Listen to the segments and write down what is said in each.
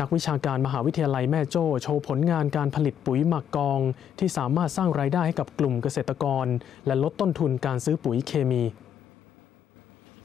นักวิชาการมหาวิทยาลัยแม่โจ้โชว์ผลงานการผลิตปุ๋ยหมักกอง ที่สามารถสร้างรายได้ให้กับกลุ่มเกษตรกร และลดต้นทุนการซื้อปุ๋ยเคมี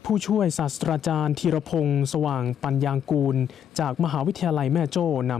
ผู้ช่วยศาสตราจารย์ธีรพงศ์สว่างปัญญางกูล จากมหาวิทยาลัยแม่โจ้น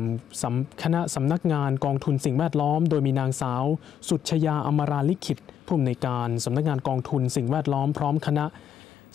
ำคณะสำนักงานกองทุนสิ่งแวดล้อม โดยมีนางสาว สุชยาอมราลิขิตผู้อำนวยการสำนักงานกองทุนสิ่งแวดล้อมพร้อมคณะ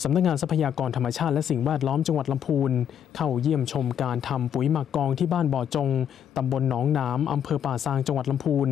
สำนักงานทรัพยากรธรรมชาติและสิ่งแวดล้อมจังหวัดลำพูน เข้าเยี่ยมชมการทำปุ๋ยหมักกองที่บ้านบ่อจงตำบลหนองน้ำอำเภอป่าซางจังหวัดลำพูน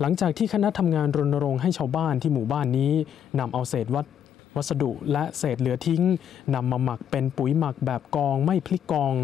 หลังจากที่คณะทำงานรณรงค์ให้ชาวบ้านที่หมู่บ้านนี้นำเอาเศษวัดวัสดุและเศษเหลือทิ้งนำมาหมักเป็นปุ๋ยหมักแบบกองไม่พลิกกอง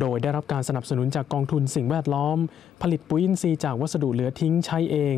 โดยได้รับการสนับสนุนจากกองทุนสิ่งแวดล้อม ผลิตปุ๋ยอินทรีย์จากวัสดุเหลือทิ้งใช้เอง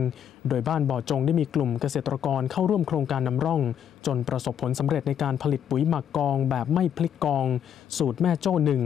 โดยบ้านบ่อจงได้มีกลุ่มเกษตรกรเข้าร่วมโครงการนำร่อง จนประสบผลสำเร็จในการผลิตปุ๋ยหมักกองแบบไม่พลิกกอง สูตรแม่โจ้หนึ่ง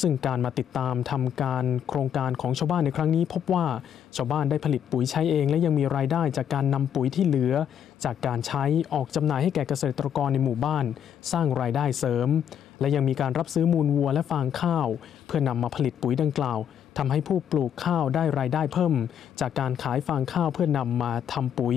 ซึ่งการมาติดตามทำการโครงการของชาวบ้านในครั้งนี้ พบว่าชาวบ้านได้ผลิตปุ๋ยใช้เอง และยังมีรายได้จากการนำปุ๋ยที่เหลือจากการใช้ออกจำหน่ายให้แก่เกษตรกรในหมู่บ้าน สร้างรายได้เสริม และยังมีการรับซื้อมูลวัวและฟางข้าว เพื่อนำมาผลิตปุ๋ยดังกล่าวทำให้ผู้ปลูกข้าวได้รายได้เพิ่ม จากการขายฟางข้าวเพื่อนำมาทำปุ๋ย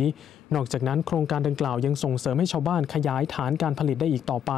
นอกจากนั้นโครงการดังกล่าวยังส่งเสริมให้ชาวบ้านขยายฐานการผลิตได้อีกต่อไป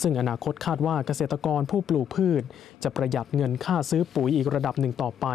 ซึ่งอนาคตคาดว่าเกษตรกรผู้ปลูกพืช จะประหยัดเงินค่าซื้อปุ๋ยอีกระดับหนึ่งต่อไป